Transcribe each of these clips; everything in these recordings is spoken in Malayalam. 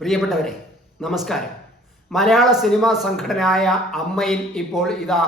പ്രിയപ്പെട്ടവരെ നമസ്കാരം. മലയാള സിനിമാ സംഘടനയായ അമ്മയിൽ ഇപ്പോൾ ഇതാ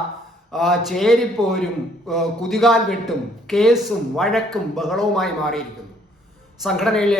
ചേരിപ്പോരും കുതികാൽ വെട്ടും കേസും വഴക്കും ബഹളവുമായി മാറിയിരിക്കുന്നു. സംഘടനയിൽ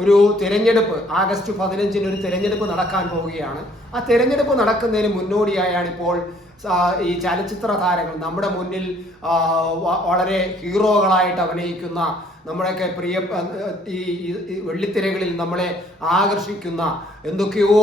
ഒരു തിരഞ്ഞെടുപ്പ് ആഗസ്റ്റ് പതിനഞ്ചിന് ഒരു തിരഞ്ഞെടുപ്പ് നടക്കാൻ പോവുകയാണ്. ആ തിരഞ്ഞെടുപ്പ് നടക്കുന്നതിന് മുന്നോടിയായാണ് ഇപ്പോൾ ഈ ചലച്ചിത്ര താരങ്ങൾ നമ്മുടെ മുന്നിൽ വളരെ ഹീറോകളായിട്ട് അഭിനയിക്കുന്ന നമ്മുടെയൊക്കെ പ്രിയ ഈ വെള്ളിത്തിരകളിൽ നമ്മളെ ആകർഷിക്കുന്ന എന്തൊക്കെയോ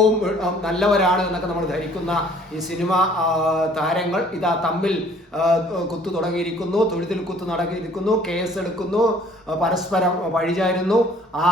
നല്ലവരാണ് എന്നൊക്കെ നമ്മൾ ധരിക്കുന്ന ഈ സിനിമ താരങ്ങൾ ഇതാ തമ്മിൽ കുത്തു തുടങ്ങിയിരിക്കുന്നു തൊഴുത്തിൽ കുത്തു നടക്കിയിരിക്കുന്നു കേസ് എടുക്കുന്നു പരസ്പരം വഴിചാരുന്നു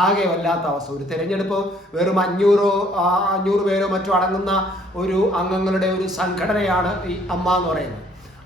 ആകെ വല്ലാത്ത അവസ്ഥ. ഒരു തിരഞ്ഞെടുപ്പ് വെറും അഞ്ഞൂറോ അഞ്ഞൂറ് പേരോ മറ്റോ അടങ്ങുന്ന ഒരു അംഗങ്ങളുടെ ഒരു സംഘടനയാണ് ഈ അമ്മ എന്ന് പറയുന്നത്.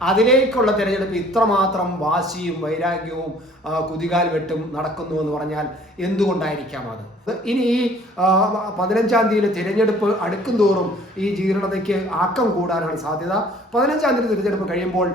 അതിലേക്കുള്ള തിരഞ്ഞെടുപ്പ് ഇത്രമാത്രം വാശിയും വൈരാഗ്യവും കുതികാൽ വെട്ടും നടക്കുന്നു എന്ന് പറഞ്ഞാൽ എന്തുകൊണ്ടായിരിക്കാം അത്? ഇനി ഈ പതിനഞ്ചാം തീയതി തിരഞ്ഞെടുപ്പ് അടുക്കും തോറും ഈ ജീർണതയ്ക്ക് ആക്കം കൂടാനാണ് സാധ്യത. പതിനഞ്ചാം തീയതി തിരഞ്ഞെടുപ്പ് കഴിയുമ്പോൾ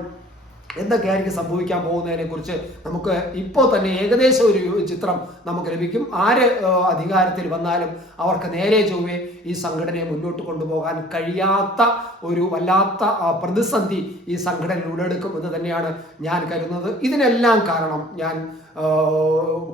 എന്തൊക്കെയായിരിക്കും സംഭവിക്കാൻ പോകുന്നതിനെ കുറിച്ച് നമുക്ക് ഇപ്പോൾ തന്നെ ഏകദേശം ഒരു ചിത്രം നമുക്ക് ലഭിക്കും. ആര് അധികാരത്തിൽ വന്നാലും അവർക്ക് നേരെ ചൊവ്വേ ഈ സംഘടനയെ മുന്നോട്ട് കൊണ്ടുപോകാൻ കഴിയാത്ത ഒരു വല്ലാത്ത പ്രതിസന്ധി ഈ സംഘടന ഉടലെടുക്കും എന്ന് തന്നെയാണ് ഞാൻ കരുതുന്നത്. ഇതിനെല്ലാം കാരണം ഞാൻ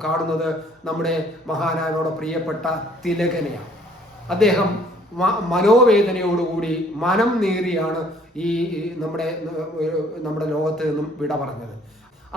കാണുന്നത് നമ്മുടെ മഹാനായ നമ്മുടെ പ്രിയപ്പെട്ട തിലകനെയാണ്. അദ്ദേഹം മനോവേദനയോടുകൂടി മനം നീറിയാണ് ഈ നമ്മുടെ നമ്മുടെ ലോകത്ത് നിന്നും വിട പറഞ്ഞത്.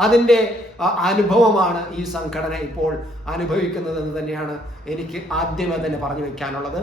അതിന്റെ അനുഭവമാണ് ഈ സംഘടന ഇപ്പോൾ അനുഭവിക്കുന്നത് എന്ന് തന്നെയാണ് എനിക്ക് ആദ്യമേ തന്നെ പറഞ്ഞു വെക്കാനുള്ളത്.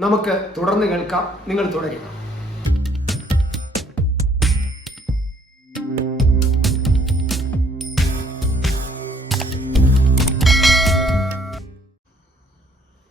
നമുക്ക് തുടർന്ന് കേൾക്കാം. നിങ്ങൾ തുടരുക.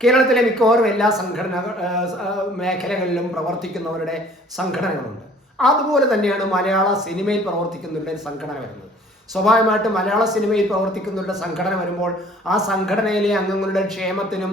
കേരളത്തിലെ മിക്കവാറും എല്ലാ സംഘടന മേഖലകളിലും പ്രവർത്തിക്കുന്നവരുടെ സംഘടനകളുണ്ട്. അതുപോലെ തന്നെയാണ് മലയാള സിനിമയിൽ പ്രവർത്തിക്കുന്നവരുടെ സംഘടന വരുന്നത്. സ്വാഭാവികമായിട്ടും മലയാള സിനിമയിൽ പ്രവർത്തിക്കുന്നവരുടെ സംഘടന വരുമ്പോൾ ആ സംഘടനയിലെ അംഗങ്ങളുടെ ക്ഷേമത്തിനും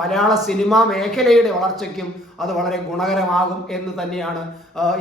മലയാള സിനിമാ മേഖലയുടെ വളർച്ചയ്ക്കും അത് വളരെ ഗുണകരമാകും എന്ന് തന്നെയാണ്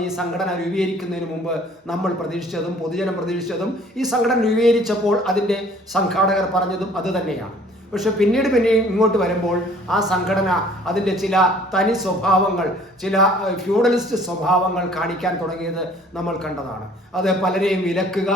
ഈ സംഘടന രൂപീകരിക്കുന്നതിന് മുമ്പ് നമ്മൾ പ്രതീക്ഷിച്ചതും പൊതുജനം പ്രതീക്ഷിച്ചതും ഈ സംഘടന രൂപീകരിച്ചപ്പോൾ അതിന്റെ സംഘാടകർ പറഞ്ഞതും അത് തന്നെയാണ്. പക്ഷെ പിന്നീട് പിന്നെ ഇങ്ങോട്ട് വരുമ്പോൾ ആ സംഘടന അതിന്റെ ചില തനി സ്വഭാവങ്ങൾ ചില ഫ്യൂഡലിസ്റ്റ് സ്വഭാവങ്ങൾ കാണിക്കാൻ തുടങ്ങിയത് നമ്മൾ കണ്ടതാണ്. അത് പലരെയും വിലക്കുക.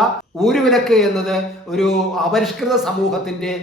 ഊരുവിലക്ക് എന്നത് ഒരു അപരിഷ്കൃത സമൂഹത്തിന്റെ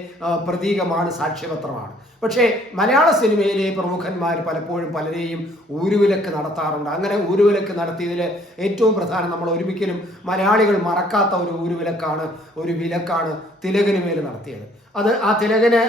പ്രതീകമാണ് സാക്ഷ്യപത്രമാണ്. പക്ഷേ മലയാള സിനിമയിലെ പ്രമുഖന്മാർ പലപ്പോഴും പലരെയും ഊരുവിലക്ക് നടത്താറുണ്ട്. അങ്ങനെ ഊരുവിലക്ക് നടത്തിയതിൽ ഏറ്റവും പ്രധാനം നമ്മൾ ഒരുമിക്കലും മലയാളികൾ മറക്കാത്ത ഒരു ഊരുവിലക്കാണ് ഒരു വിലക്കാണ് തിലകന് മേൽ നടത്തിയത്. അത് ആ തിലകന്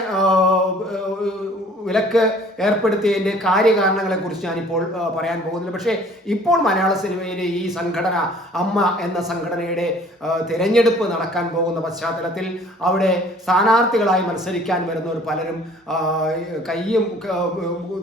വിലക്ക് ഏർപ്പെടുത്തിയതിന്റെ കാര്യകാരണങ്ങളെക്കുറിച്ച് ഞാനിപ്പോൾ പറയാൻ പോകുന്നില്ല. പക്ഷേ ഇപ്പോൾ മലയാള സിനിമയിലെ ഈ സംഘടന അമ്മ എന്ന സംഘടനയുടെ തിരഞ്ഞെടുപ്പ് നടക്കാൻ പോകുന്ന പശ്ചാത്തലത്തിൽ അവിടെ സ്ഥാനാർത്ഥികളായി മത്സരിക്കാൻ വരുന്നവർ പലരും കയ്യും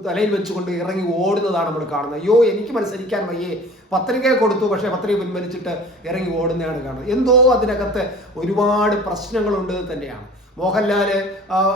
തലയിൽ വെച്ചുകൊണ്ട് ഇറങ്ങി ഓടുന്നതാണ് നമ്മൾ കാണുന്നത്. അയ്യോ എനിക്ക് മത്സരിക്കാൻ വയ്യേ. പത്രിക കൊടുത്തു പക്ഷേ പത്രിക പിൻവലിച്ചിട്ട് ഇറങ്ങി ഓടുന്നതാണ് കാണുന്നത്. എന്തോ അതിനകത്ത് ഒരുപാട് പ്രശ്നങ്ങളുണ്ട് തന്നെയാണ്. മോഹൻലാൽ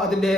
അതിന്റെ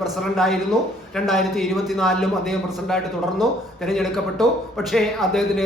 പ്രസിഡന്റായിരുന്നു. രണ്ടായിരത്തി ഇരുപത്തിനാലിലും അദ്ദേഹം പ്രസിഡന്റായിട്ട് തുടർന്നു തിരഞ്ഞെടുക്കപ്പെട്ടു. പക്ഷേ അദ്ദേഹത്തിന്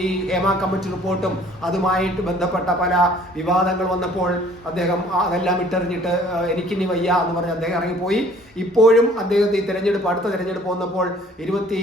ഈ ഹേമ കമ്മിറ്റി റിപ്പോർട്ടും അതുമായിട്ട് ബന്ധപ്പെട്ട പല വിവാദങ്ങൾ വന്നപ്പോൾ അദ്ദേഹം അതെല്ലാം ഇട്ടെറിഞ്ഞിട്ട് എനിക്കിനി വയ്യ എന്ന് പറഞ്ഞ് അദ്ദേഹം ഇറങ്ങിപ്പോയി. ഇപ്പോഴും അദ്ദേഹത്തെ ഈ തിരഞ്ഞെടുപ്പ് അടുത്ത തിരഞ്ഞെടുപ്പ് വന്നപ്പോൾ ഇരുപത്തി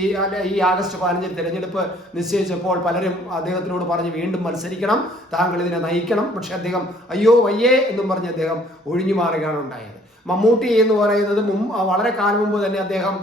ഈ ആഗസ്റ്റ് പതിനഞ്ചിന് തിരഞ്ഞെടുപ്പ് നിശ്ചയിച്ചപ്പോൾ പലരും അദ്ദേഹത്തിനോട് പറഞ്ഞ് വീണ്ടും മത്സരിക്കണം താങ്കൾ ഇതിനെ നയിക്കണം. പക്ഷേ അദ്ദേഹം അയ്യോ വയ്യേ എന്നും പറഞ്ഞ് അദ്ദേഹം ഒഴിഞ്ഞു മാറുകയാണ് ഉണ്ടായത്. മമ്മൂട്ടി എന്ന് പറയുന്നത് മും വളരെ കാലം മുമ്പ് തന്നെ അദ്ദേഹം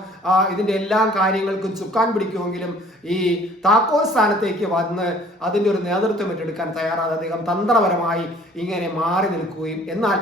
ഇതിന്റെ എല്ലാ കാര്യങ്ങൾക്കും ചുക്കാൻ പിടിക്കുമെങ്കിലും ഈ താക്കോൽ സ്ഥാനത്തേക്ക് വന്ന് അതിന്റെ ഒരു നേതൃത്വം ഏറ്റെടുക്കാൻ തയ്യാറാതെ അദ്ദേഹം തന്ത്രപരമായി ഇങ്ങനെ മാറി നിൽക്കുകയും എന്നാൽ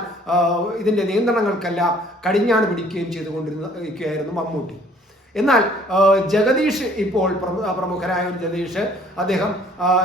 ഇതിന്റെ നിയന്ത്രണങ്ങൾക്കെല്ലാം കടിഞ്ഞാണ് പിടിക്കുകയും ചെയ്തുകൊണ്ടിരുന്ന മമ്മൂട്ടി. എന്നാൽ ജഗദീഷ് ഇപ്പോൾ പ്രമുഖരായ ഒരു ജഗദീഷ് അദ്ദേഹം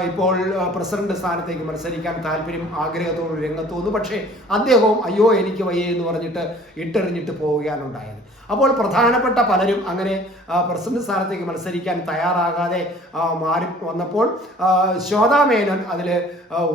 ഇപ്പോൾ പ്രസിഡന്റ് സ്ഥാനത്തേക്ക് മത്സരിക്കാൻ താല്പര്യം ആഗ്രഹത്തോട് രംഗത്ത് പക്ഷേ അദ്ദേഹവും അയ്യോ എനിക്ക് വയ്യേ എന്ന് പറഞ്ഞിട്ട് ഇട്ടെറിഞ്ഞിട്ട് പോവുകയാണ് ഉണ്ടായത്. അപ്പോൾ പ്രധാനപ്പെട്ട പലരും അങ്ങനെ പ്രസിഡന്റ് സ്ഥാനത്തേക്ക് മത്സരിക്കാൻ തയ്യാറാകാതെ മാറി വന്നപ്പോൾ ആ, ശ്വേതാ മേനോൻ അതിൽ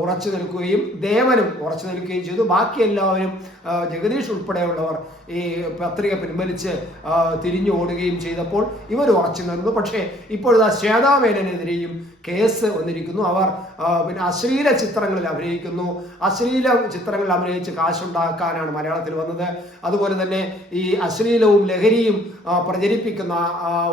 ഉറച്ചു നിൽക്കുകയും ദേവനും ഉറച്ചു നിൽക്കുകയും ചെയ്തു. ബാക്കി എല്ലാവരും ജഗദീഷ് ഉൾപ്പെടെയുള്ളവർ ഈ പത്രിക പിൻവലിച്ച് തിരിഞ്ഞു ഓടുകയും ചെയ്തപ്പോൾ ഇവർ ഉറച്ചു നിന്നു. പക്ഷേ ഇപ്പോഴത്തെ ശ്വേതാമേനനെതിരെയും കേസ് വന്നിരിക്കുന്നു. അവർ പിന്നെ അശ്ലീല ചിത്രങ്ങളിൽ അഭിനയിക്കുന്നു. അശ്ലീല ചിത്രങ്ങളിൽ അഭിനയിച്ച് കാശുണ്ടാക്കാനാണ് മലയാളത്തിൽ വന്നത്. അതുപോലെ തന്നെ ഈ അശ്ലീലവും ലഹരിയും പ്രചരിപ്പിക്കുന്ന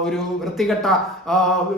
ഒരു വൃത്തികെട്ട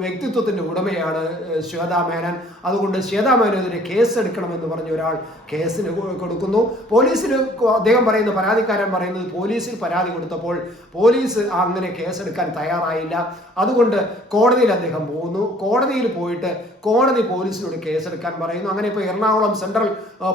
വ്യക്തിത്വത്തിന്റെ ഉടമയാണ് ശ്വേതാ മേനൻ. അതുകൊണ്ട് ശ്വേതാ മേനനെതിരെ കേസ് എടുക്കണമെന്ന് പറഞ്ഞ ഒരാൾ കേസിന് കൊടുക്കുന്നു. പോലീസിന് അദ്ദേഹം പറയുന്ന പരാതിക്കാരൻ പറയുന്നത് പോലീസിൽ പരാതി കൊടുത്തപ്പോൾ പോലീസ് അങ്ങനെ കേസെടുക്കാൻ തയ്യാറായില്ല. അതുകൊണ്ട് കോടതിയിൽ അദ്ദേഹം പോകുന്നു കോടതിയിൽ പോയിട്ട് കൊടുത്ത കോടതി പോലീസിനോട് കേസെടുക്കാൻ പറയുന്നു. അങ്ങനെ ഇപ്പോൾ എറണാകുളം സെൻട്രൽ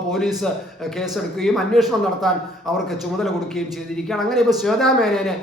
പോലീസ് കേസെടുക്കുകയും അന്വേഷണം നടത്താൻ അവർക്ക് ചുമതല കൊടുക്കുകയും ചെയ്തിരിക്കുകയാണ്. അങ്ങനെ ഇപ്പോൾ ശ്വേതാ മേനനെ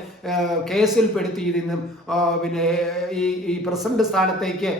കേസിൽ പെടുത്തി ഇതിന്നും പിന്നെ ഈ ഈ പ്രസിഡന്റ് സ്ഥാനത്തേക്ക്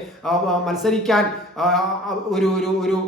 മത്സരിക്കാൻ ഒരു ഒരു ഒരു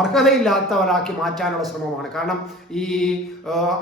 അർഹതയില്ലാത്തവരാക്കി മാറ്റാനുള്ള ശ്രമമാണ്. കാരണം ഈ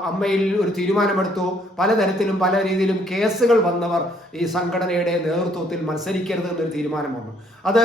അമ്മയിൽ ഒരു തീരുമാനമെടുത്തു. പലതരത്തിലും പല രീതിയിലും കേസുകൾ വന്നവർ ഈ സംഘടനയുടെ നേതൃത്വത്തിൽ മത്സരിക്കരുത് എന്നൊരു തീരുമാനം വന്നു. അത്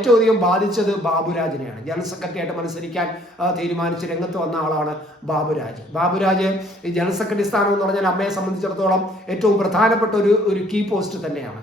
ഏറ്റവും അധികം ബാധിച്ചത് ബാബുരാജിനെയാണ്. ജനറൽ സെക്രട്ടറി ആയിട്ട് മത്സരിക്കാൻ തീരുമാനിച്ച് രംഗത്ത് വന്ന ആളാണ് ബാബുരാജ്. ബാബുരാജ് ഈ ജനറൽ സെക്രട്ടറി സ്ഥാനം എന്ന് പറഞ്ഞാൽ അമ്മയെ സംബന്ധിച്ചിടത്തോളം ഏറ്റവും പ്രധാനപ്പെട്ട ഒരു ഒരു കീ പോസ്റ്റ് തന്നെയാണ്.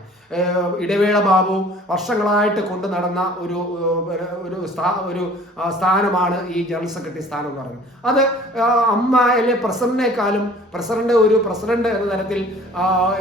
ഇടവേള ബാബു വർഷങ്ങളായിട്ട് കൊണ്ടു നടന്ന ഒരു ഒരു സ്ഥാ ഒരു സ്ഥാനമാണ് ഈ ജനറൽ സെക്രട്ടറി സ്ഥാനം എന്ന് പറയുന്നത്. അത് അമ്മ അല്ലെ പ്രസിഡന്റിനേക്കാളും പ്രസിഡന്റ് ഒരു പ്രസിഡന്റ് എന്ന തരത്തിൽ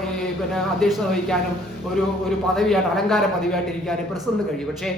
ഈ പിന്നെ അധ്യക്ഷത വഹിക്കാനും ഒരു ഒരു പദവിയായിട്ട് അലങ്കാര പദവിയായിട്ട് ഇരിക്കാനും പ്രസിഡന്റ് കഴിയും. പക്ഷേ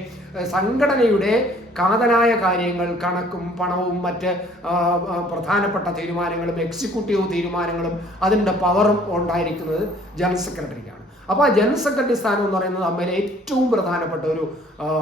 സംഘടനയുടെ കാതലായ കാര്യങ്ങൾ കണക്കും പണവും മറ്റ് പ്രധാനപ്പെട്ട തീരുമാനങ്ങളും എക്സിക്യൂട്ടീവ് തീരുമാനങ്ങളും അതിന്റെ പവറും ഉണ്ടായിരിക്കുന്നത് ജനറൽ സെക്രട്ടറിക്കാണ്. അപ്പോൾ ആ ജനറൽ സെക്രട്ടറി സ്ഥാനം എന്ന് പറയുന്നത് അമ്മയിലെ ഏറ്റവും പ്രധാനപ്പെട്ട ഒരു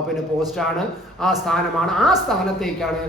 പിന്നെ പോസ്റ്റാണ് ആ സ്ഥാനമാണ്. ആ സ്ഥാനത്തേക്കാണ്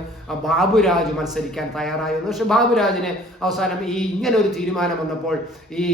ബാബുരാജ് മത്സരിക്കാൻ തയ്യാറായത് പക്ഷെ ബാബുരാജിന് അവസാനം ഈ ഇങ്ങനെ ഒരു തീരുമാനം വന്നപ്പോൾ ഈ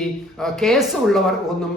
കേസ് ഉള്ളവർ ഒന്നും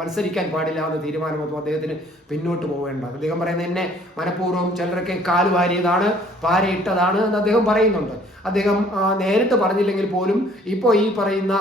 മത്സരിക്കാൻ പാടില്ല എന്ന തീരുമാനം വന്നപ്പോൾ അദ്ദേഹത്തിന് പിന്നോട്ട് പോകേണ്ട അദ്ദേഹം പറയുന്നത് എന്നെ മനഃപൂർവം ചിലരൊക്കെ കാലുവാരിയതാണ് പാരയിട്ടതാണ് എന്ന് അദ്ദേഹം പറയുന്നുണ്ട്. അദ്ദേഹം നേരിട്ട് പറഞ്ഞില്ലെങ്കിൽ പോലും ഇപ്പോൾ ഈ പറയുന്ന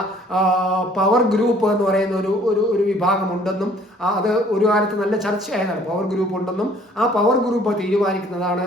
പവർ ഗ്രൂപ്പ് എന്ന് പറയുന്ന ഒരു ഒരു ഒരു വിഭാഗമുണ്ടെന്നും അത് ഒരു കാലത്ത് നല്ല ചർച്ചയായതാണ്. പവർ ഗ്രൂപ്പ് ഉണ്ടെന്നും ആ പവർ ഗ്രൂപ്പ് തീരുമാനിക്കുന്നതാണ്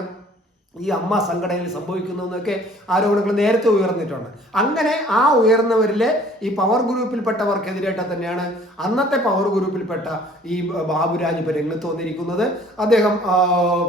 ഈ അമ്മ സംഘടനയിൽ സംഭവിക്കുന്നതെന്നൊക്കെ ആരോപണങ്ങൾ നേരത്തെ ഉയർന്നിട്ടുണ്ട്. അങ്ങനെ ആ ഉയർന്നവരിലെ ഈ പവർ ഗ്രൂപ്പിൽപ്പെട്ടവർക്കെതിരായിട്ട് തന്നെയാണ് അന്നത്തെ പവർ ഗ്രൂപ്പിൽപ്പെട്ട ഈ ബാബുരാജ് ഇപ്പൊ രംഗത്ത് വന്നിരിക്കുന്നത്. അദ്ദേഹം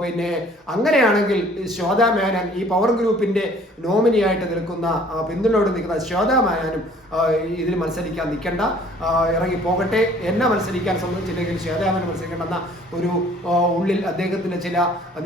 പിന്നെ അങ്ങനെയാണെങ്കിൽ ശ്വേത മേനൻ ഈ പവർ ഗ്രൂപ്പിന്റെ നോമിനിയായിട്ട് നിൽക്കുന്ന പിന്തുണയോട് നിൽക്കുന്ന ശ്വേത മേനനും ഇതിൽ മത്സരിക്കാൻ നിൽക്കണ്ട. ഇറങ്ങി പോകട്ടെ എന്നെ മത്സരിക്കാൻ സംബന്ധിച്ചില്ലെങ്കിൽ ശ്വേതാമൻ മത്സരിക്കേണ്ടെന്ന ഒരു ഉള്ളിൽ അദ്ദേഹത്തിന് ചില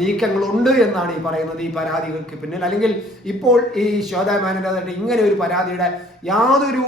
നീക്കങ്ങളുണ്ട് എന്നാണ് ഈ പറയുന്നത്. ഈ പരാതികൾക്ക് പിന്നിൽ. അല്ലെങ്കിൽ ഇപ്പോൾ ഈ ശ്വേതാമാനന്റെ ഇങ്ങനെ ഒരു പരാതിയുടെ യാതൊരു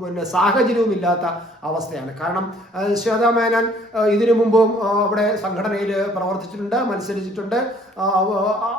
പിന്നെ സാഹചര്യവും ഇല്ലാത്ത അവസ്ഥയാണ്. കാരണം ശ്വേതാ മേനോൻ ഇതിനു മുമ്പും അവിടെ സംഘടനയിൽ പ്രവർത്തിച്ചിട്ടുണ്ട് മത്സരിച്ചിട്ടുണ്ട്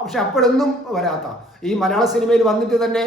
പക്ഷെ അപ്പോഴൊന്നും വരാത്ത. ഈ മലയാള സിനിമയിൽ വന്നിട്ട് തന്നെ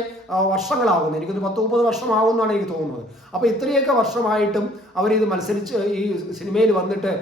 വർഷങ്ങളാകുന്നു. എനിക്കൊരു പത്ത് മുപ്പത് വർഷമാകുമെന്നാണ് എനിക്ക് തോന്നുന്നത്. അപ്പോൾ ഇത്രയൊക്കെ വർഷമായിട്ടും അവരിത് മത്സരിച്ച് ഈ സിനിമയിൽ വന്നിട്ട്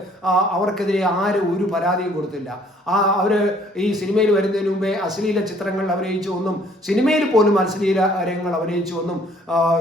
അവർക്കെതിരെ ആരും ഒരു പരാതിയും കൊടുത്തില്ല. അവർ ഈ സിനിമയിൽ വരുന്നതിന് മുമ്പേ അശ്ലീല ചിത്രങ്ങൾ അഭിനയിച്ചു ഒന്നും സിനിമയിൽ പോലും അശ്ലീല രംഗങ്ങൾ അഭിനയിച്ചു ഒന്നും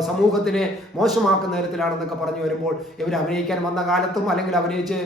സമൂഹത്തിനെ മോശമാക്കുന്ന തരത്തിലാണെന്നൊക്കെ പറഞ്ഞു വരുമ്പോൾ ഇവർ അഭിനയിക്കാൻ വന്ന കാലത്തും അല്ലെങ്കിൽ അഭിനയിച്ച്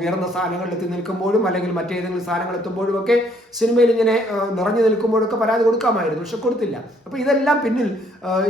ഉയർന്ന സ്ഥാനങ്ങളിൽ എത്തി നിൽക്കുമ്പോഴും അല്ലെങ്കിൽ മറ്റേതെങ്കിലും സ്ഥാനങ്ങൾ എത്തുമ്പോഴും ഒക്കെ സിനിമയിൽ ഇങ്ങനെ നിറഞ്ഞു നിൽക്കുമ്പോഴൊക്കെ പരാതി കൊടുക്കാമായിരുന്നു. പക്ഷെ കൊടുത്തില്ല. അപ്പോൾ ഇതെല്ലാം പിന്നിൽ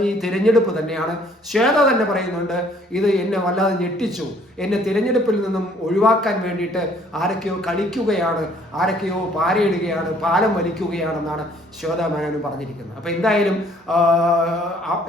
ഈ തിരഞ്ഞെടുപ്പ് തന്നെയാണ്. ശ്വേത തന്നെ പറയുന്നുണ്ട് ഇത് എന്നെ വല്ലാതെ ഞെട്ടിച്ചു. എന്നെ തിരഞ്ഞെടുപ്പിൽ നിന്നും ഒഴിവാക്കാൻ വേണ്ടിയിട്ട് ആരൊക്കെയോ കളിക്കുകയാണ് ആരൊക്കെയോ പാരയിടുകയാണ് പാലം വലിക്കുകയാണെന്നാണ് ശ്വേത മേനോനും പറഞ്ഞിരിക്കുന്നത്. അപ്പോൾ എന്തായാലും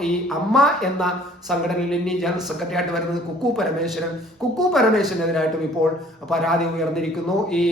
ഈ അമ്മ എന്ന സംഘടനയിൽ ഇനി ജനറൽ സെക്രട്ടറി ആയിട്ട് വരുന്നത് കുക്കു പരമേശ്വരൻ. കുക്കു പരമേശ്വരനെതിരായിട്ടും ഇപ്പോൾ പരാതി ഉയർന്നിരിക്കുന്നു. ഈ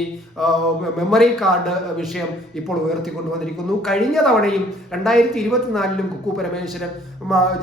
മെമ്മറി കാർഡ് വിഷയം ഇപ്പോൾ ഉയർത്തിക്കൊണ്ടുവന്നിരിക്കുന്നു. കഴിഞ്ഞ തവണയും രണ്ടായിരത്തി ഇരുപത്തിനാലിലും കുക്കു പരമേശ്വരൻ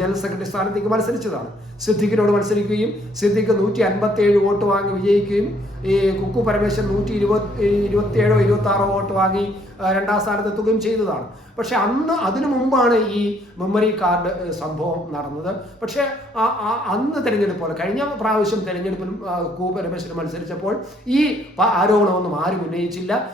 ജനറൽ സെക്രട്ടറി സ്ഥാനത്തേക്ക് മത്സരിച്ചതാണ്. സിദ്ദിഖിനോട് മത്സരിക്കുകയും സിദ്ദിഖ് നൂറ്റി അൻപത്തി ഏഴ് വോട്ട് വാങ്ങി വിജയിക്കുകയും ഈ കുക്കു പരമേശ്വരൻ നൂറ്റി ഇരുപത്തി ഇരുപത്തിയേഴോ ഇരുപത്തി ആറോ വോട്ട് വാങ്ങി രണ്ടാം സ്ഥാനത്തെത്തുകയും ചെയ്തതാണ്. പക്ഷെ അന്ന് അതിനു മുമ്പാണ് ഈ മെമ്മറി കാർഡ് സംഭവം നടന്നത്. പക്ഷേ ആ- തിരഞ്ഞെടുപ്പ് അന്ന് തിരഞ്ഞെടുപ്പോൾ കഴിഞ്ഞ പ്രാവശ്യം തിരഞ്ഞെടുപ്പിൽ ആ, കു പരമേശ്വരൻ മത്സരിച്ചപ്പോൾ ഈ ആരോപണമൊന്നും ആരും ഉന്നയിച്ചില്ല.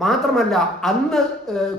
മാത്രമല്ല അന്ന്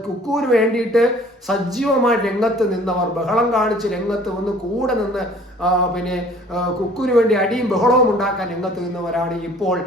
കുക്കൂര് വേണ്ടിയിട്ട് സജീവമായി രംഗത്ത് നിന്നവർ ബഹളം കാണിച്ച് രംഗത്ത് വന്ന് കൂടെ നിന്ന് പിന്നെ കുക്കുവിന് വേണ്ടി അടിയും ബഹളവും ഉണ്ടാക്കാൻ രംഗത്ത് നിന്നവരാണ് ഇപ്പോൾ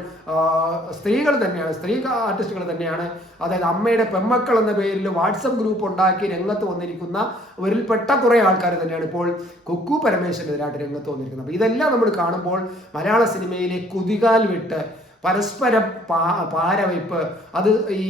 സ്ത്രീകൾ തന്നെയാണ്. സ്ത്രീ ആർട്ടിസ്റ്റുകൾ തന്നെയാണ്. അതായത് അമ്മയുടെ പെമ്മക്കൾ എന്ന പേരിൽ വാട്സപ്പ് ഗ്രൂപ്പ് ഉണ്ടാക്കി രംഗത്ത് വന്നിരിക്കുന്ന അവരിൽപ്പെട്ട കുറേ ആൾക്കാർ തന്നെയാണ് ഇപ്പോൾ കുക്കു പരമേശ്വരനെതിരായിട്ട് രംഗത്ത് വന്നിരിക്കുന്നത്. അപ്പോൾ ഇതെല്ലാം നമ്മൾ കാണുമ്പോൾ മലയാള സിനിമയിലെ കുതികാൽ വിട്ട് പരസ്പര പാ പാരവയ്പ് അത് ഈ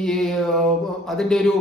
അതിന്റെ ഒരു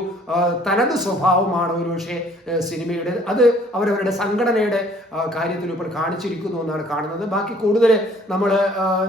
തനത് സ്വഭാവമാണ് ഒരു പക്ഷേ സിനിമയുടെ. അത് അവരവരുടെ സംഘടനയുടെ കാര്യത്തിൽ ഇപ്പോൾ കാണിച്ചിരിക്കുന്നു എന്നാണ് കാണുന്നത്. ബാക്കി കൂടുതൽ നമ്മൾ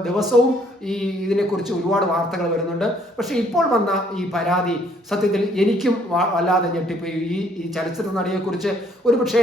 ദിവസവും ഈ ഇതിനെക്കുറിച്ച് ഒരുപാട് വാർത്തകൾ വരുന്നുണ്ട്. പക്ഷേ ഇപ്പോൾ വന്ന ഈ പരാതി സത്യത്തിൽ എനിക്കും വല്ലാതെ ഞെട്ടിപ്പോയി. ഈ ഈ ചലച്ചിത്ര നടിയെക്കുറിച്ച് ഒരു പക്ഷേ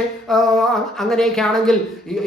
അങ്ങനെയൊക്കെ ആണെങ്കിൽ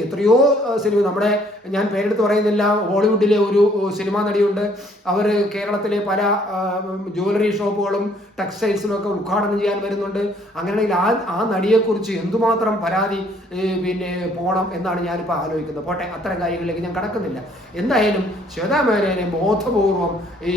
എത്രയോ സിനിമ നമ്മുടെ ഞാൻ പേരെടുത്ത് പറയുന്നില്ല ഹോളിവുഡിലെ ഒരു സിനിമാ നടിയുണ്ട്. അവർ കേരളത്തിലെ പല ജ്വല്ലറി ഷോപ്പുകളും ടെക്സ്റ്റൈൽസിലും ഒക്കെ ഉദ്ഘാടനം ചെയ്യാൻ വരുന്നുണ്ട്. അങ്ങനെയാണെങ്കിൽ ആ ആ നടിയെക്കുറിച്ച് എന്തുമാത്രം പരാതി പിന്നെ പോകണം എന്നാണ് ഞാനിപ്പോൾ ആലോചിക്കുന്നത്. പോട്ടെ അത്തരം കാര്യങ്ങളിലേക്ക് ഞാൻ കടക്കുന്നില്ല. എന്തായാലും ശ്വേതാമേനെ ബോധപൂർവം ഈ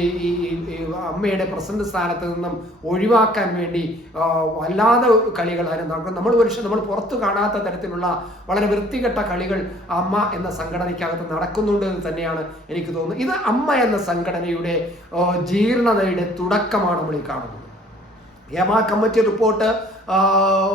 അമ്മയുടെ പ്രസന്റ് സ്ഥാനത്ത് നിന്നും ഒഴിവാക്കാൻ വേണ്ടി വല്ലാതെ കളികൾ അതിന് നടക്കും. നമ്മൾ പക്ഷേ നമ്മൾ പുറത്തു കാണാത്ത തരത്തിലുള്ള വളരെ വൃത്തികെട്ട കളികൾ അമ്മ എന്ന സംഘടനയ്ക്കകത്ത് നടക്കുന്നുണ്ട് എന്ന് തന്നെയാണ് എനിക്ക് തോന്നുന്നത്. ഇത് അമ്മ എന്ന സംഘടനയുടെ ജീർണതയുടെ തുടക്കമാണ് നമ്മൾ ഈ കാണുന്നത്. ഹേമ കമ്മിറ്റി റിപ്പോർട്ട്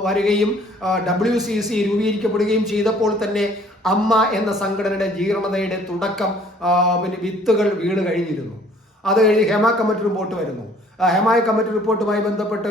വരികയും ഡബ്ല്യു സി സി രൂപീകരിക്കപ്പെടുകയും ചെയ്തപ്പോൾ തന്നെ അമ്മ എന്ന സംഘടനയുടെ ജീർണതയുടെ തുടക്കം പിന്നെ വിത്തുകൾ വീണ് കഴിഞ്ഞിരുന്നു. അത് കഴിഞ്ഞ് ഹേമ കമ്മിറ്റി റിപ്പോർട്ട് വരുന്നു. ഹേമ കമ്മിറ്റി റിപ്പോർട്ടുമായി ബന്ധപ്പെട്ട്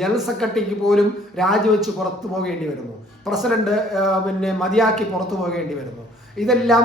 ജനറൽ സെക്രട്ടറിക്ക് പോലും രാജിവെച്ച് പുറത്തു പോകേണ്ടി വരുന്നു. പ്രസിഡന്റ് പിന്നെ മതിയാക്കി പുറത്തു പോകേണ്ടി വരുന്നു. ഇതെല്ലാം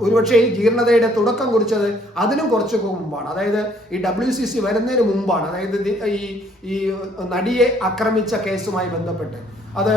ഒരുപക്ഷെ ഈ ജീർണതയുടെ തുടക്കം കുറിച്ചത് അതിനും കുറച്ചൊക്കെ മുമ്പാണ്. അതായത് ഈ ഡബ്ല്യു സി സി വരുന്നതിന് മുമ്പാണ്. അതായത് ഈ ഈ നടിയെ ആക്രമിച്ച കേസുമായി ബന്ധപ്പെട്ട്. അത്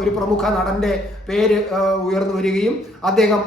ഒരു പ്രമുഖ നടന്റെ പേര് ഉയർന്നു വരികയും അദ്ദേഹം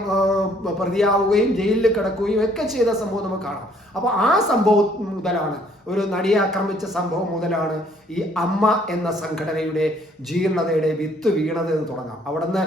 പ്രതിയാവുകയും ജയിലിൽ കിടക്കുകയും ഒക്കെ ചെയ്ത സംഭവം നമുക്ക് കാണാം. അപ്പോൾ ആ സംഭവം മുതലാണ് ഒരു നടിയെ ആക്രമിച്ച സംഭവം മുതലാണ് ഈ അമ്മ എന്ന സംഘടനയുടെ ജീർണതയുടെ വിത്ത് വീണത് എന്ന് തുടങ്ങാം. അവിടുന്ന്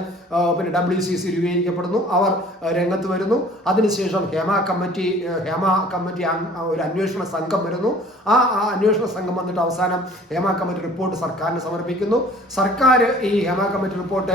പിന്നെ ഡബ്ല്യു സി സി രൂപീകരിക്കപ്പെടുന്നു അവർ രംഗത്ത് വരുന്നു. അതിനുശേഷം ഹേമ കമ്മിറ്റി ഹേമ കമ്മിറ്റി ഒരു അന്വേഷണ സംഘം വരുന്നു. ആ അന്വേഷണ സംഘം വന്നിട്ട് അവസാനം ഹേമ കമ്മിറ്റി റിപ്പോർട്ട് സർക്കാരിന് സമർപ്പിക്കുന്നു. സർക്കാർ ഈ ഹേമ കമ്മിറ്റി റിപ്പോർട്ട്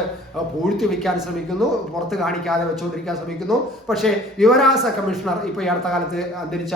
പൂഴ്ത്തി വയ്ക്കാൻ ശ്രമിക്കുന്നു പുറത്ത് കാണിക്കാതെ വെച്ചുകൊണ്ടിരിക്കാൻ ശ്രമിക്കുന്നു. പക്ഷേ വിവരാവകാശ കമ്മീഷണർ ഇപ്പോൾ ഈ അടുത്ത കാലത്ത് അന്തരിച്ച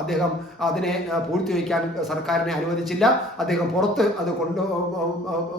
അദ്ദേഹം അതിനെ പൂഴ്ത്തി വയ്ക്കാൻ സർക്കാരിനെ അനുവദിച്ചില്ല. അദ്ദേഹം പുറത്ത് അത് കൊണ്ട്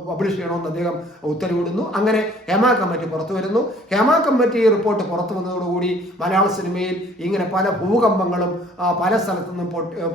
പബ്ലിഷ് ചെയ്യണമെന്ന് അദ്ദേഹം ഉത്തരവിടുന്നു. അങ്ങനെ ഹേമ കമ്മിറ്റി പുറത്തു വരുന്നു. ഹേമ കമ്മിറ്റി റിപ്പോർട്ട് പുറത്തു വന്നതോടുകൂടി മലയാള സിനിമയിൽ ഇങ്ങനെ പല ഭൂകമ്പങ്ങളും പല സ്ഥലത്തു നിന്നും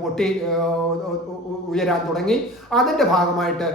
പൊട്ടി ഉയരാൻ തുടങ്ങി. അതിന്റെ ഭാഗമായിട്ട്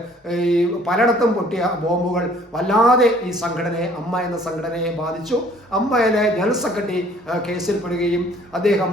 ഈ പലയിടത്തും പൊട്ടിയ ബോംബുകൾ വല്ലാതെ ഈ സംഘടനയെ അമ്മ എന്ന സംഘടനയെ ബാധിച്ചു. അമ്മയിലെ ജനറൽ സെക്രട്ടറി കേസിൽ കേസിൽപ്പെടുകയും അദ്ദേഹം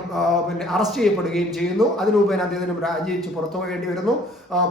പിന്നെ അറസ്റ്റ് ചെയ്യപ്പെടുകയും ചെയ്യുന്നു. അതിനുപേന അദ്ദേഹത്തിനും രാജിവെച്ച് പുറത്തു പോകേണ്ടി വരുന്നു.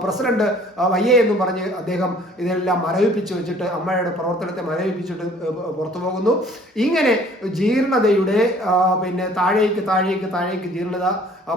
പ്രസിഡന്റ് വയ്യേ എന്നും പറഞ്ഞ് അദ്ദേഹം ഇതെല്ലാം മരവിപ്പിച്ച് വെച്ചിട്ട് അമ്മയുടെ പ്രവർത്തനത്തെ മരവിപ്പിച്ചിട്ട് പുറത്തു പോകുന്നു ഇങ്ങനെ ജീർണതയുടെ പിന്നെ താഴേക്ക് താഴേക്ക് താഴേക്ക് ജീർണത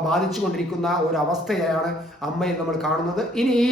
ബാധിച്ചുകൊണ്ടിരിക്കുന്ന ഒരു അവസ്ഥയാണ് അമ്മയെ നമ്മൾ കാണുന്നത്. ഇനി ഈ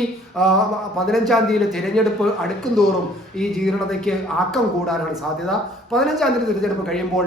പതിനഞ്ചാം തീയതി തിരഞ്ഞെടുപ്പ് അടുക്കും തോറും ഈ ജീർണതയ്ക്ക് ആക്കം കൂടാനാണ് സാധ്യത. പതിനഞ്ചാം തീയതി തിരഞ്ഞെടുപ്പ് കഴിയുമ്പോൾ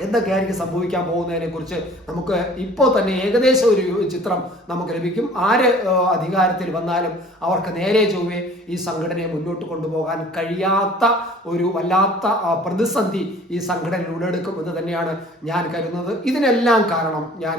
എന്തൊക്കെയായിരിക്കും സംഭവിക്കാൻ പോകുന്നതിനെ കുറിച്ച് നമുക്ക് ഇപ്പോൾ തന്നെ ഏകദേശം ഒരു ചിത്രം നമുക്ക് ലഭിക്കും. ആര് അധികാരത്തിൽ വന്നാലും അവർക്ക് നേരെ ചൊവ്വേ ഈ സംഘടനയെ മുന്നോട്ട് കൊണ്ടുപോകാൻ കഴിയാത്ത ഒരു വല്ലാത്ത പ്രതിസന്ധി ഈ സംഘടന ഉടലെടുക്കും എന്ന് തന്നെയാണ് ഞാൻ കരുതുന്നത്. ഇതിനെല്ലാം കാരണം ഞാൻ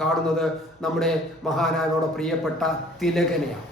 കാണുന്നത് നമ്മുടെ മഹാനായ നമ്മുടെ പ്രിയപ്പെട്ട തിലകനെയാണ്.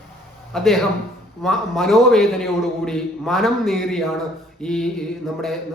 അദ്ദേഹം മനോവേദനയോടുകൂടി മനം നേറിയാണ് ഈ നമ്മുടെ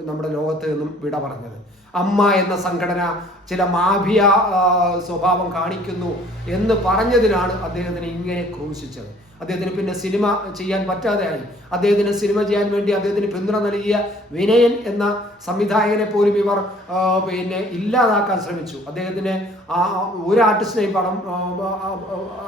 നമ്മുടെ ലോകത്ത് നിന്നും വിട പറഞ്ഞത്. അമ്മ എന്ന സംഘടന ചില മാഫിയ സ്വഭാവം കാണിക്കുന്നു എന്ന് പറഞ്ഞതിനാണ് അദ്ദേഹത്തിന് ഇങ്ങനെ ക്രൂശിച്ചത്. അദ്ദേഹത്തിന് പിന്നെ സിനിമ ചെയ്യാൻ പറ്റാതെയായി. അദ്ദേഹത്തിന് സിനിമ ചെയ്യാൻ വേണ്ടി അദ്ദേഹത്തിന് പിന്തുണ നൽകിയ വിനയൻ എന്ന സംവിധായകനെ പോലും ഇവർ പിന്നെ ഇല്ലാതാക്കാൻ ശ്രമിച്ചു. അദ്ദേഹത്തിന് ഒരു ആർട്ടിസ്റ്റിനെയും പടം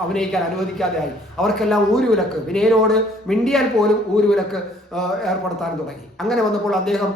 അഭിനയിക്കാൻ അനുവദിക്കാതെയായി. അവർക്കെല്ലാം ഊരുവിലക്ക്. വിനയനോട് മിണ്ടിയാൽ പോലും ഊരുവിലക്ക് വിലക്ക് ഏർപ്പെടുത്താൻ തുടങ്ങി. അങ്ങനെ വന്നപ്പോൾ അദ്ദേഹം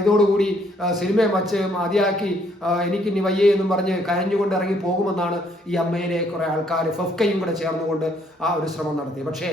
ഇതോടുകൂടി സിനിമയെ വച്ച് ആ, എനിക്ക് ഇനി വയ്യേ എന്നും പറഞ്ഞ് കരഞ്ഞുകൊണ്ട് ഇറങ്ങി പോകുമെന്നാണ് ഈ അമ്മയിലെ കുറെ ആൾക്കാർ ഫഫ്കയും കൂടെ ചേർന്നുകൊണ്ട് ആ ഒരു ശ്രമം നടത്തി. പക്ഷേ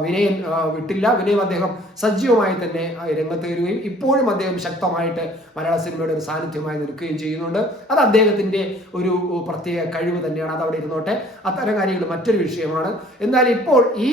വിനയൻ വിട്ടില്ല. വിനയം അദ്ദേഹം സജീവമായി തന്നെ രംഗത്ത് വരികയും ഇപ്പോഴും അദ്ദേഹം ശക്തമായിട്ട് മലയാള സിനിമയുടെ ഒരു സാന്നിധ്യമായി നിൽക്കുകയും ചെയ്യുന്നുണ്ട്. അത് അദ്ദേഹത്തിന്റെ ഒരു പ്രത്യേക കഴിവ് തന്നെയാണ്. അത് അവിടെ ഇരുന്നോട്ടെ. അത്തരം കാര്യങ്ങൾ മറ്റൊരു വിഷയമാണ്. എന്നാൽ ഇപ്പോൾ ഈ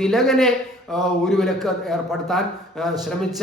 തിലകനെ ഒരു വിലക്ക് ഏർപ്പെടുത്താൻ ശ്രമിച്ച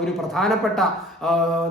ഒരു പ്രധാനപ്പെട്ട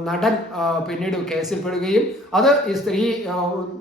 നടൻ പിന്നീട് കേസിൽപ്പെടുകയും അത് ഈ സ്ത്രീ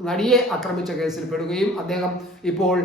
നടിയെ ആക്രമിച്ച കേസിൽ പെടുകയും അദ്ദേഹം ഇപ്പോൾ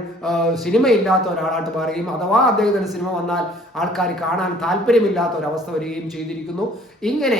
സിനിമയില്ലാത്ത ഒരാളായിട്ട് മാറുകയും അഥവാ അദ്ദേഹത്തിന്റെ സിനിമ വന്നാൽ ആൾക്കാർ കാണാൻ താല്പര്യമില്ലാത്ത ഒരവസ്ഥ വരികയും ചെയ്തിരിക്കുന്നു. ഇങ്ങനെ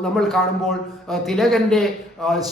നമ്മൾ കാണുമ്പോൾ തിലകന്റെ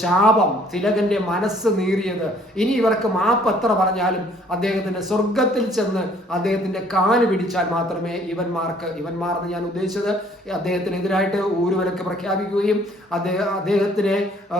ശാപം തിലകന്റെ മനസ്സ് നീറിയത്. ഇനി ഇവർക്ക് മാപ്പ് എത്ര പറഞ്ഞാലും അദ്ദേഹത്തിന്റെ സ്വർഗത്തിൽ ചെന്ന് അദ്ദേഹത്തിന്റെ കാൽ പിടിച്ചാൽ മാത്രമേ ഇവന്മാർക്ക് ഇവന്മാർ എന്ന് ഞാൻ ഉദ്ദേശിച്ചത് അദ്ദേഹത്തിനെതിരായിട്ട് ഊരുവിലക്ക് പ്രഖ്യാപിക്കുകയും അദ്ദേഹം അദ്ദേഹത്തിനെ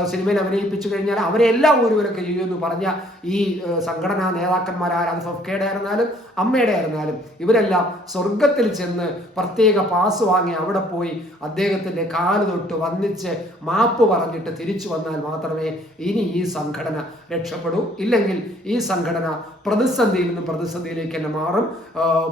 സിനിമയിൽ അഭിനയിപ്പിച്ചു കഴിഞ്ഞാൽ അവരെല്ലാം ഊരുവിലക്ക് ചെയ്യുമെന്ന് പറഞ്ഞ ഈ സംഘടനാ നേതാക്കന്മാരായ അത് ഫെഫ്കയുടെ ആയിരുന്നാലും അമ്മയുടെ ആയിരുന്നാലും ഇവരെല്ലാം സ്വർഗത്തിൽ ചെന്ന് പ്രത്യേക പാസ് വാങ്ങി അവിടെ പോയി അദ്ദേഹത്തിന്റെ കാൽ തൊട്ട് വന്നിച്ച് മാപ്പ് പറഞ്ഞിട്ട് തിരിച്ചു വന്നാൽ മാത്രമേ ഇനി ഈ സംഘടന രക്ഷപ്പെടൂ. ഇല്ലെങ്കിൽ ഈ സംഘടന പ്രതിസന്ധിയിൽ നിന്ന് പ്രതിസന്ധിയിലേക്ക് തന്നെ മാറും.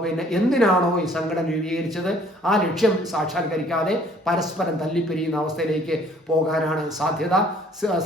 പിന്നെ എന്തിനാണോ ഈ സംഘടന രൂപീകരിച്ചത്? ആ ലക്ഷ്യം സാക്ഷാത്കരിക്കാതെ പരസ്പരം തല്ലിപ്പിരിയുന്ന അവസ്ഥയിലേക്ക് പോകാനാണ് സാധ്യത.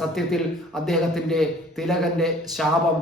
സത്യത്തിൽ അദ്ദേഹത്തിന്റെ തിലകന്റെ ശാപം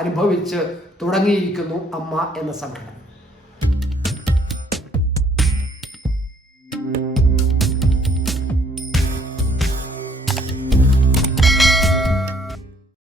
അനുഭവിച്ച് തുടങ്ങിയിരിക്കുന്നു അമ്മ എന്ന സംഘടന.